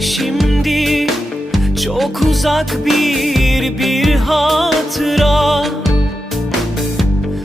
Şimdi çok uzak bir bir hatıra.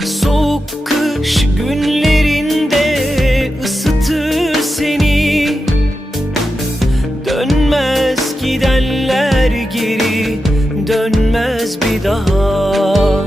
Soğuk kış günlerinde ısıtır seni. Dönmez gidenler geri dönmez bir daha.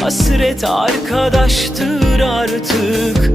Hasret arkadaştır artık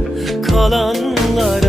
kalanlara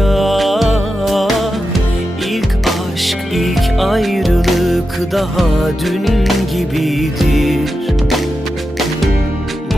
ayrılık daha dün gibidir.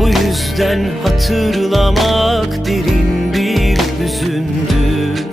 Bu yüzden hatırlamak derin bir hüzündür.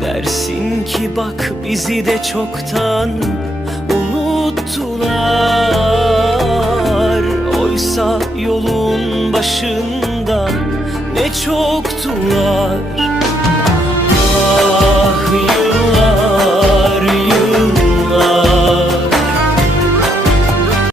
Dersin ki bak bizi de çoktan unuttular. Oysa yolun başında ne çoktular